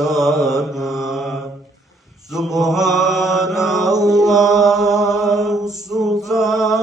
sana. Subhanallah, Sultanallah.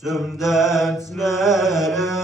Tüm dertlere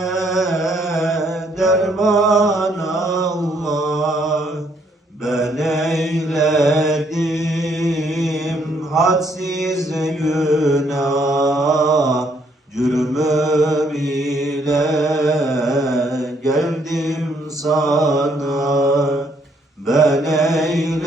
derman Allah Ben eyledim hadsiz günah. Cürmüm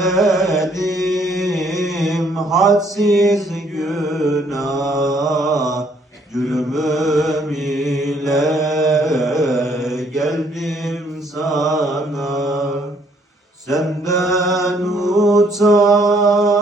eyledim hadsiz günah Cürmüm ile geldim sana. Senden utanmadım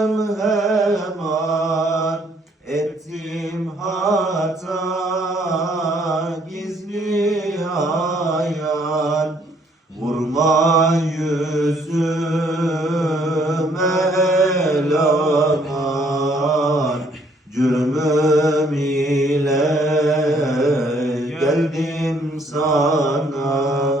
geldim sana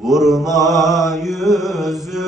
Vurma yüzüme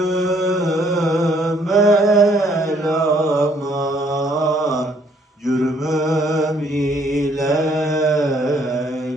aman. Cürmüm ile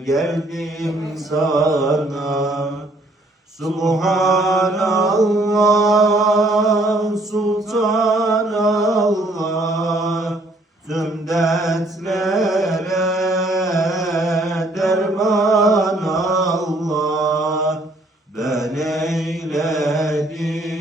geldim sana. Subhanallah, Sultanallah. Tüm dertlere eyledim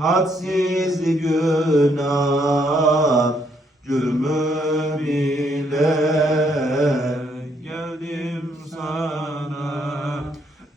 hadsiz günah Cürmüm ile geldim sana.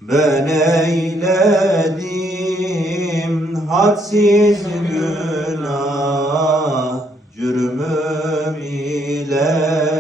Ben eyledim hadsiz günah Cürmüm ile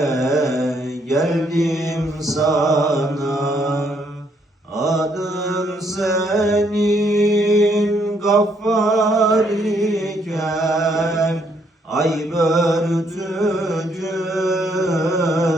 gaffar iken Ay örtücü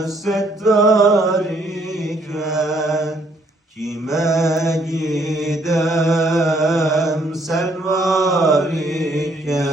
settar iken Kime gidem sen var iken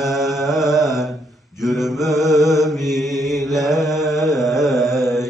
Cürmüm ile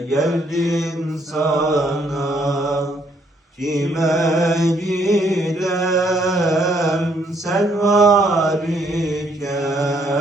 geldin sana. Kime gidem sen var iken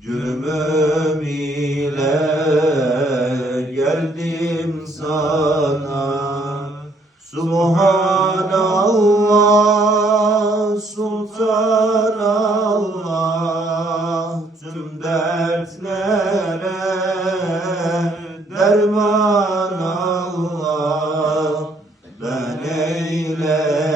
Cürmüm ile geldim sana. Subhanallah, Sultanallah Tüm dertlere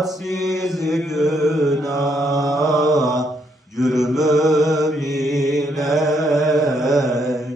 hadsiz günah Cürmüm ile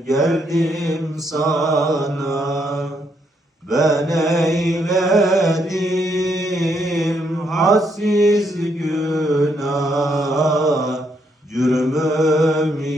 geldim sana Ben eyledim. Hadsiz günah Cürmüm ile